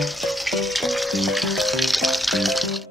ピンクピンクピンク。